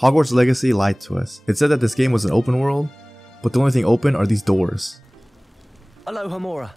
Hogwarts Legacy lied to us. It said that this game was an open world, but the only thing open are these doors. Alohomora.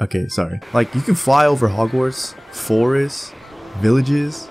Okay, sorry. Like, you can fly over Hogwarts, forests, villages.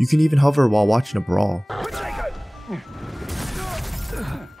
You can even hover while watching a brawl. But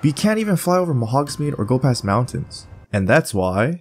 you can't even fly over Hogsmeade or go past mountains. And that's why